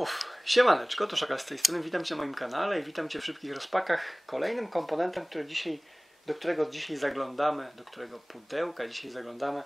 Uf, siemaneczko, to Szakal z tej strony. Witam Cię na moim kanale i witam Cię w szybkich rozpakach. Kolejnym komponentem, który dzisiaj, do którego dzisiaj zaglądamy, do którego pudełka dzisiaj zaglądamy,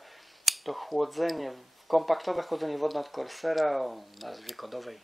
to chłodzenie, kompaktowe chłodzenie wodne od Corsera o nazwie kodowej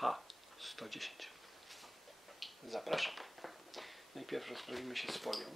H110. Zapraszam. Najpierw rozprawimy się z folią.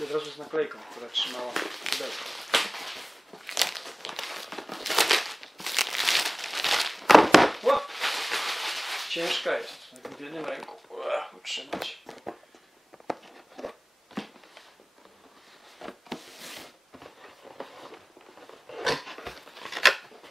I od razu z naklejką, która trzymała pudełko. O! Ciężka jest, w jednym ręku utrzymać.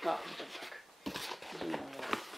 No, tak.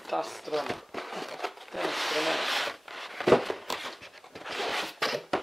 Ta strona. Ten instrument.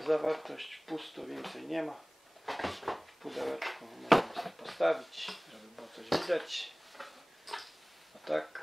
Zawartość pusto, więcej nie ma. Pudełeczko możemy sobie postawić, żeby było coś widać. O tak.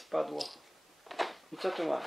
Spadło. I co tu mamy?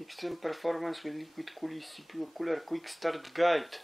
Extreme Performance with Liquid Cooling CPU Cooler Quick Start Guide.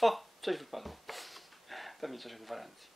O, coś wypadło. Pewnie coś jak gwarancji.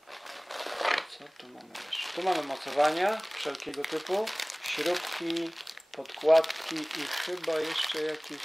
Co tu mamy jeszcze? Tu mamy mocowania wszelkiego typu, śrubki, podkładki i chyba jeszcze jakieś,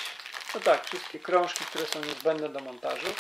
no tak, wszystkie krążki, które są niezbędne do montażu.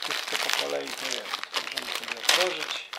Wszystko po kolei to jest. Możemy sobie otworzyć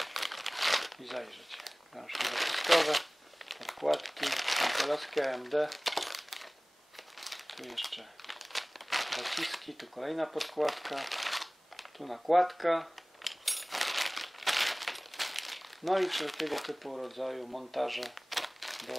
i zajrzeć. Krążki zapiskowe, podkładki, nikolowskie AMD. Tu jeszcze zaciski, tu kolejna podkładka, tu nakładka. No i wszelkiego typu rodzaju montaże do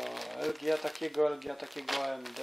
LGA takiego, LGA takiego AMD,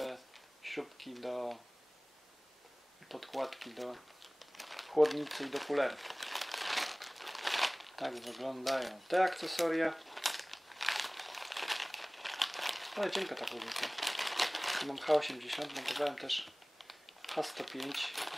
śrubki do podkładki do chłodnicy i do kulerów. Tak wyglądają te akcesoria. Ale cienka ta chłodnica. Tu Mam H80, montowałem też H105.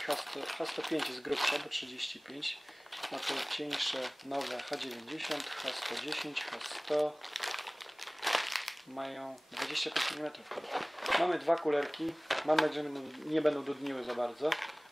H100, H105 jest grubsza, bo 35. Na te cieńsze nowe H90, H110, H100 mają 25 mm. Mamy dwa kulerki. Mam nadzieję, że nie będą dudniły za bardzo,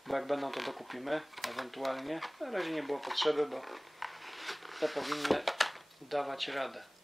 bo jak będą to dokupimy ewentualnie. Na razie nie było potrzeby, bo te powinny dawać radę.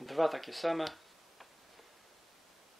Dwa takie same.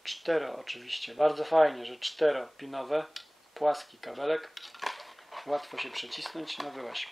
Cztero oczywiście. Bardzo fajnie, że czteropinowe. Płaski kabelek. Łatwo się przecisnąć. No wyłaś.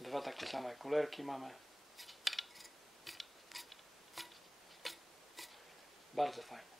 Dwa takie same kulerki mamy. Bardzo fajne.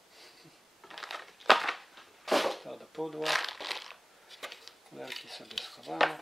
To do pudła. Kulerki sobie schowamy.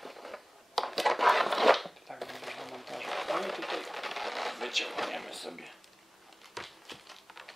Tak będzie na montażu. No i tutaj wyciągniemy sobie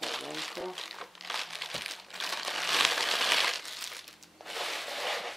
kładonko.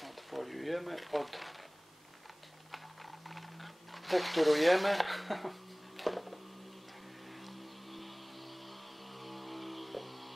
Odfoliujemy, od tekturujemy.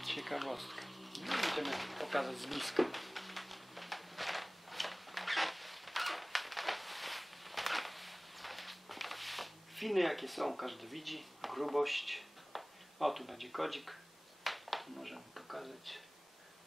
Ciekawostka. Będziemy pokazać z bliska. Finy jakie są, każdy widzi. Grubość. O, tu będzie kodzik. Tu możemy pokazać.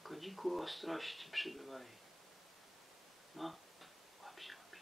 Kodziku ostrości przybywaj. No, łap się, łap się.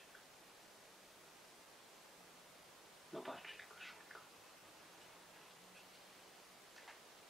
No patrz, jaka szumka.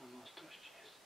Mam ostrość jest.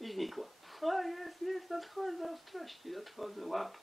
I znikła. O, jest, jest, nadchodzę ostrości, nadchodzę, łap.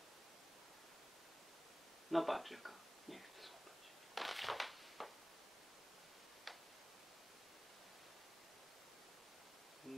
No patrz jaka. Nie chcę złapać.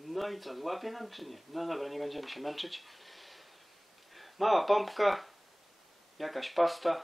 No i co, złapie nam czy nie? No dobra, nie będziemy się męczyć. Mała pompka, jakaś pasta.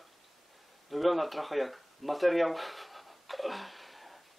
Wygląda trochę jak materiał.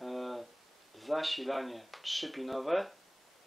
E, Zasilanie trzypinowe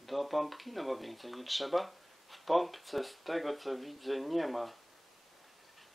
do pompki, no bo więcej nie trzeba. W pompce z tego co widzę nie ma,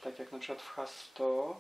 tak jak na przykład w H100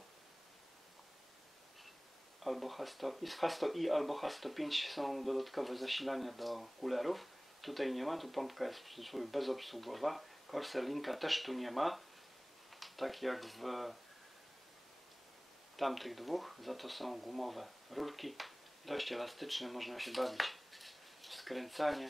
albo H100 i z H100i albo H105 są dodatkowe zasilania do kulerów. Tutaj nie ma, tu pompka jest w cudzysłowie bezobsługowa. Corsair Linka też tu nie ma, tak jak w tamtych dwóch, za to są gumowe rurki, dość elastyczne, można się bawić w skręcanie.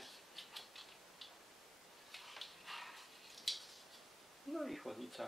No i chłodnica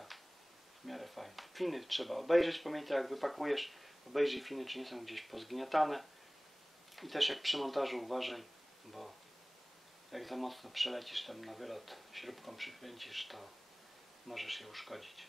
w miarę fajna. Finy trzeba obejrzeć, pamiętaj jak wypakujesz, obejrzyj finy, czy nie są gdzieś pozgniatane. I też jak przy montażu uważaj, bo jak za mocno przelecisz tam na wylot, śrubką przykręcisz, to możesz je uszkodzić.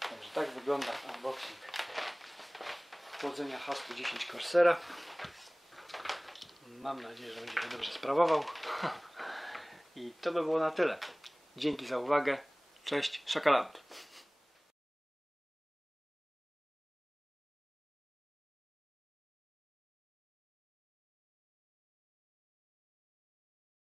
Także tak wygląda unboxing chłodzenia Hastu 10 Corsera. Mam nadzieję, że będzie się dobrze sprawował. I to by było na tyle. Dzięki za uwagę. Cześć, Szakalant.